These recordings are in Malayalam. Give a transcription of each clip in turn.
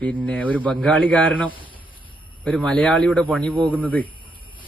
പിന്നെ ഒരു ബംഗാളി കാരണം ഒരു മലയാളിയുടെ പണി പോകുന്നത്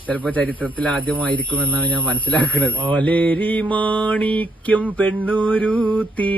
ചിലപ്പോ ചരിത്രത്തിൽ ആദ്യമായിരിക്കും എന്നാണ് ഞാൻ മനസ്സിലാക്കുന്നത്. പാലേരി മാണിക്യം പെണ്ണൂരൂത്തി.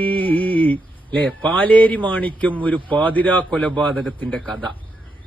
അല്ലെ പാലേരി മാണിക്യം ഒരു പാതിരാ കൊലപാതകത്തിന്റെ കഥ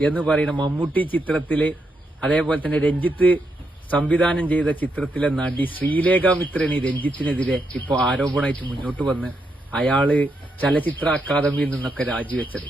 എന്ന് പറയുന്ന മമ്മൂട്ടി ചിത്രത്തിലെ അതേപോലെ തന്നെ രഞ്ജിത്ത് സംവിധാനം ചെയ്ത ചിത്രത്തിലെ നടി ശ്രീലേഖ മിത്രന് രഞ്ജിത്തിനെതിരെ ഇപ്പോൾ ആരോപണമായിട്ട് മുന്നോട്ട് വന്ന് അയാൾ ചലച്ചിത്ര അക്കാദമിയിൽ നിന്നൊക്കെ രാജിവെച്ചത്.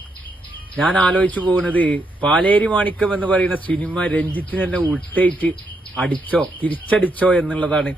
ഞാൻ ആലോചിച്ചു പോകുന്നത് പാലേരി മാണിക്കം എന്ന് പറയുന്ന സിനിമ രഞ്ജിത്തിന് തന്നെ ഉൾട്ടേറ്റ് അടിച്ചോ തിരിച്ചടിച്ചോ എന്നുള്ളതാണ്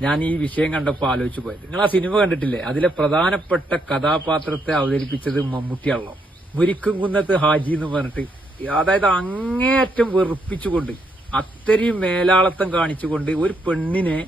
ഞാൻ ഈ വിഷയം കണ്ടപ്പോൾ ആലോചിച്ചു പോയത്. നിങ്ങൾ ആ സിനിമ കണ്ടിട്ടില്ലേ? അതിലെ പ്രധാനപ്പെട്ട കഥാപാത്രത്തെ അവതരിപ്പിച്ചത് മമ്മൂട്ടിയാണല്ലോ മുരിക്കും കുന്നത്ത് ഹാജി എന്ന് പറഞ്ഞിട്ട് അതായത് അങ്ങേയറ്റം വെറുപ്പിച്ചുകൊണ്ട് അത്രയും മേലാളത്തം കാണിച്ചുകൊണ്ട് ഒരു പെണ്ണിനെ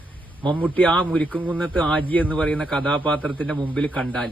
മമ്മൂട്ടി ആ മുരിക്കും കുന്നത്ത് ഹാജി എന്ന് പറയുന്ന കഥാപാത്രത്തിന്റെ മുമ്പിൽ കണ്ടാൽ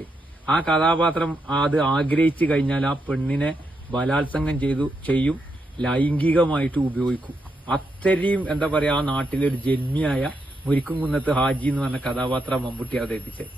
ആ കഥാപാത്രം അത് ആഗ്രഹിച്ചു കഴിഞ്ഞാൽ ആ പെണ്ണിനെ ബലാത്സംഗം ചെയ്തു ചെയ്യും ലൈംഗികമായിട്ട് ഉപയോഗിക്കും. അത്രയും എന്താ പറയാ ആ നാട്ടിലെ ഒരു ജന്മിയായ മുരിക്കും കുന്നത്ത് ഹാജി എന്ന് പറഞ്ഞ കഥാപാത്രം മമ്മൂട്ടി അവതരിപ്പിച്ചത്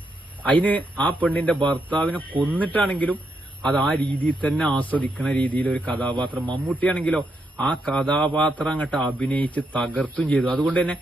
അതിന് ആ പെണ്ണിന്റെ ഭർത്താവിനെ കൊന്നിട്ടാണെങ്കിലും അത് ആ രീതിയിൽ തന്നെ ആസ്വദിക്കുന്ന രീതിയിൽ ഒരു കഥാപാത്രം. മമ്മൂട്ടിയാണെങ്കിലോ ആ കഥാപാത്രം അങ്ങോട്ട് അഭിനയിച്ച് തകർത്തും ചെയ്തു. അതുകൊണ്ട് തന്നെ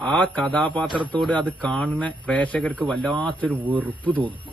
ആ കഥാപാത്രത്തോട് അത് കാണുന്ന പ്രേക്ഷകർക്ക് വല്ലാത്തൊരു വെറുപ്പ് തോന്നും.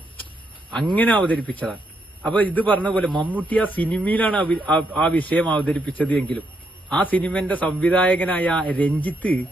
അങ്ങനെ അവതരിപ്പിച്ചതാണ്. അപ്പൊ ഇത് പറഞ്ഞ പോലെ മമ്മൂട്ടി ആ സിനിമയിലാണ് ആ- വിഷയം അവതരിപ്പിച്ചത് എങ്കിലും ആ സിനിമന്റെ സംവിധായകനായ രഞ്ജിത്ത്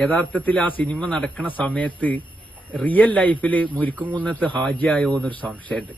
യഥാർത്ഥത്തിൽ ആ സിനിമ നടക്കുന്ന സമയത്ത് റിയൽ ലൈഫിൽ മുരിക്കുംകുന്നത്ത് ഹാജിയായോ എന്നൊരു സംശയമുണ്ട്.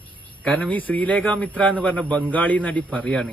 കാരണം ഈ ശ്രീലേഖ മിത്ര എന്ന് പറഞ്ഞ ബംഗാളി നടി പറയാണ്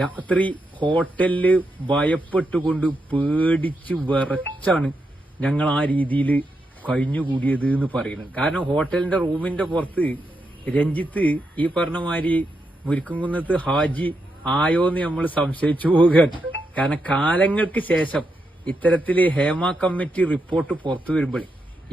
രാത്രി ഹോട്ടലിൽ ഭയപ്പെട്ടുകൊണ്ട് പേടിച്ച് വിറച്ചാണ് ഞങ്ങൾ ആ രീതിയിൽ കഴിഞ്ഞുകൂടിയത് എന്ന് പറയുന്നത്. കാരണം ഹോട്ടലിന്റെ റൂമിന്റെ പുറത്ത് രഞ്ജിത്ത് ഈ പറഞ്ഞ മാതിരി മുരിക്കുംകുന്നത്ത് ഹാജി ആയോന്ന് നമ്മൾ സംശയിച്ചു പോവുകയാണ്. കാരണം കാലങ്ങൾക്ക് ശേഷം ഇത്തരത്തിൽ ഹേമ കമ്മിറ്റി റിപ്പോർട്ട് പുറത്തു വരുമ്പോൾ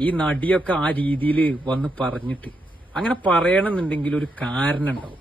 ഈ നടിയൊക്കെ ആ രീതിയിൽ വന്ന് പറഞ്ഞിട്ട് അങ്ങനെ പറയണമെന്നുണ്ടെങ്കിൽ ഒരു കാരണം ഉണ്ടാവും.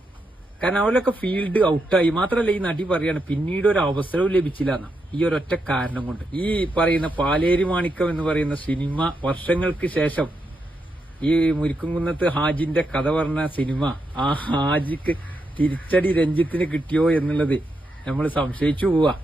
കാരണം അവരൊക്കെ ഫീൽഡ് ഔട്ടായി. മാത്രമല്ല ഈ നടി പറയാണ് പിന്നീട് ഒരു അവസരവും ലഭിച്ചില്ല എന്നാ. ഈ ഒരൊറ്റ കാരണം കൊണ്ട്. ഈ പറയുന്ന പാലേരി മാണിക്കം എന്ന് പറയുന്ന സിനിമ വർഷങ്ങൾക്ക് ശേഷം ഈ മുരിക്കുംകുന്നത്ത് ഹാജിന്റെ കഥ പറഞ്ഞ സിനിമ ആ ഹാജിക്ക് തിരിച്ചടി രഞ്ജിത്തിന് കിട്ടിയോ എന്നുള്ളത് നമ്മൾ സംശയിച്ചു പോവാ.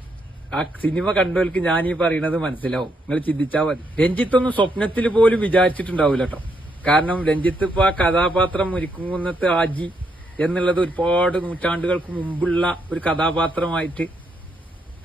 ആ സിനിമ കണ്ടവർക്ക് ഞാൻ ഈ പറയണത് മനസ്സിലാവും. നിങ്ങൾ ചിന്തിച്ചാൽ മതി. രഞ്ജിത്തൊന്നും സ്വപ്നത്തിൽ പോലും വിചാരിച്ചിട്ടുണ്ടാവില്ല കേട്ടോ കാരണം രഞ്ജിത്ത് ഇപ്പൊ ആ കഥാപാത്രം മുരിക്കുംകുന്നത്ത് ഹാജി എന്നുള്ളത് ഒരുപാട് നൂറ്റാണ്ടുകൾക്ക് മുമ്പുള്ള ഒരു കഥാപാത്രമായിട്ട്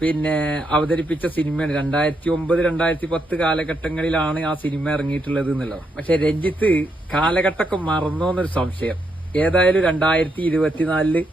പിന്നെ അവതരിപ്പിച്ച സിനിമയാണ്. രണ്ടായിരത്തി ഒമ്പത് രണ്ടായിരത്തി പത്ത് കാലഘട്ടങ്ങളിലാണ് ആ സിനിമ ഇറങ്ങിയിട്ടുള്ളത് എന്നുള്ളത്. പക്ഷെ രഞ്ജിത്ത് കാലഘട്ടമൊക്കെ മറന്നോന്നൊരു സംശയം. ഏതായാലും രണ്ടായിരത്തി ഇരുപത്തിനാലിൽ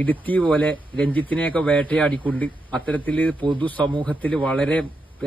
ഇടുത്തി പോലെ രഞ്ജിത്തിനെയൊക്കെ വേട്ടയാടിക്കൊണ്ട് അത്തരത്തിൽ പൊതുസമൂഹത്തിൽ വളരെ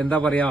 എന്താ പറയാ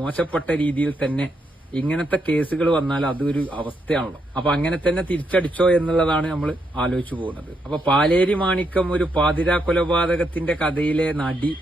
മോശപ്പെട്ട രീതിയിൽ തന്നെ ഇങ്ങനത്തെ കേസുകൾ വന്നാൽ അതൊരു അവസ്ഥയാണല്ലോ. അപ്പൊ അങ്ങനെ തന്നെ തിരിച്ചടിച്ചോ എന്നുള്ളതാണ് നമ്മൾ ആലോചിച്ചു പോകുന്നത്. അപ്പൊ പാലേരി മാണിക്കം ഒരു പാതിരാ കൊലപാതകത്തിന്റെ കഥയിലെ നടി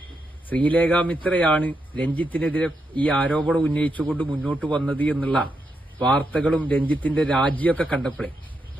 ശ്രീലേഖ മിത്രയാണ് രഞ്ജിത്തിനെതിരെ ഈ ആരോപണം ഉന്നയിച്ചുകൊണ്ട് മുന്നോട്ട് വന്നത് എന്നുള്ള വാർത്തകളും രഞ്ജിത്തിന്റെ രാജിയൊക്കെ കണ്ടപ്പോഴേ.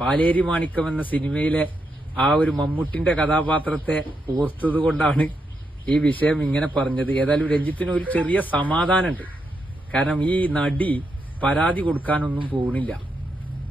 പാലേരി മാണിക്കം എന്ന സിനിമയിലെ ആ ഒരു മമ്മൂട്ടിന്റെ കഥാപാത്രത്തെ ഓർത്തതുകൊണ്ടാണ് ഈ വിഷയം ഇങ്ങനെ പറഞ്ഞത്. ഏതായാലും രഞ്ജിത്തിന് ഒരു ചെറിയ സമാധാനമുണ്ട്. കാരണം ഈ നടി പരാതി കൊടുക്കാനൊന്നും പോകുന്നില്ല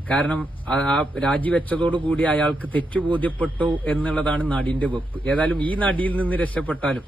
കാരണം ആ- രാജിവെച്ചതോടുകൂടി അയാൾക്ക് തെറ്റു ബോധ്യപ്പെട്ടു എന്നുള്ളതാണ് നടിന്റെ വെപ്പ്. ഏതായാലും ഈ നടിയിൽ നിന്ന് രക്ഷപ്പെട്ടാലും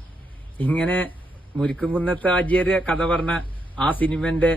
ഇങ്ങനെ മുരിക്കുംകുന്നത്ത് ആചാര്യ കഥ പറഞ്ഞ ആ സിനിമന്റെ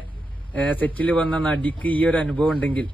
സെറ്റിൽ വന്ന നടിക്ക് ഈ ഒരു അനുഭവം ഉണ്ടെങ്കിൽ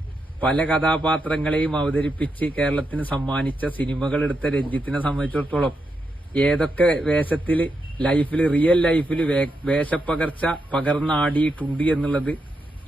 പല കഥാപാത്രങ്ങളെയും അവതരിപ്പിച്ച് കേരളത്തിന് സമ്മാനിച്ച സിനിമകൾ എടുത്ത രഞ്ജിത്തിനെ സംബന്ധിച്ചിടത്തോളം ഏതൊക്കെ വേഷത്തിൽ ലൈഫിൽ റിയൽ ലൈഫിൽ വേഷപ്പകർച്ച പകർന്നാടിയിട്ടുണ്ട് എന്നുള്ളത്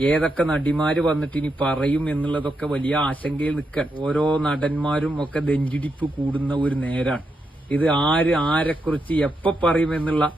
ഏതൊക്കെ നടിമാര് വന്നിട്ട് ഇനി പറയും എന്നുള്ളതൊക്കെ വലിയ ആശങ്കയിൽ നിൽക്കാൻ. ഓരോ നടന്മാരും ഒക്കെ നെഞ്ചിടിപ്പ് കൂടുന്ന ഒരു നേരാണ്. ഇത് ആര് ആരെക്കുറിച്ച് എപ്പോ പറയുമെന്നുള്ള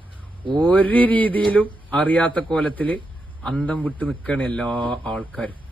ഒരു രീതിയിലും അറിയാത്ത കോലത്തിൽ അന്തം വിട്ട് നിൽക്കണ എല്ലാ ആൾക്കാരും.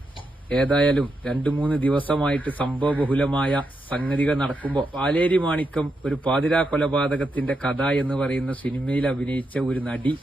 ഏതായാലും രണ്ടു മൂന്ന് ദിവസമായിട്ട് സംഭവബഹുലമായ സംഗതികൾ നടക്കുമ്പോൾ പാലേരി മാണിക്കം ഒരു പാതിരാ കൊലപാതകത്തിന്റെ കഥ എന്ന് പറയുന്ന സിനിമയിൽ അഭിനയിച്ച ഒരു നടി.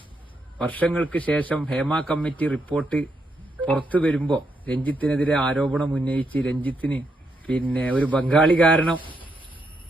വർഷങ്ങൾക്ക് ശേഷം ഹേമ കമ്മിറ്റി റിപ്പോർട്ട് പുറത്തു വരുമ്പോൾ രഞ്ജിത്തിനെതിരെ ആരോപണം ഉന്നയിച്ച് രഞ്ജിത്തിന് പിന്നെ ഒരു ബംഗാളി കാരണം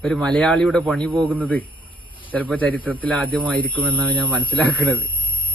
ഒരു മലയാളിയുടെ പണി പോകുന്നത് ചിലപ്പോൾ ചരിത്രത്തിൽ ആദ്യമായിരിക്കുമെന്നാണ് ഞാൻ മനസ്സിലാക്കുന്നത്.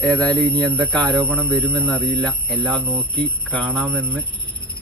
ഏതായാലും ഇനി എന്തൊക്കെ ആരോപണം വരുമെന്നറിയില്ല. എല്ലാം നോക്കി കാണാമെന്ന്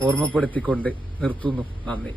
ഓർമ്മപ്പെടുത്തിക്കൊണ്ട് നിർത്തുന്നു. നന്ദി.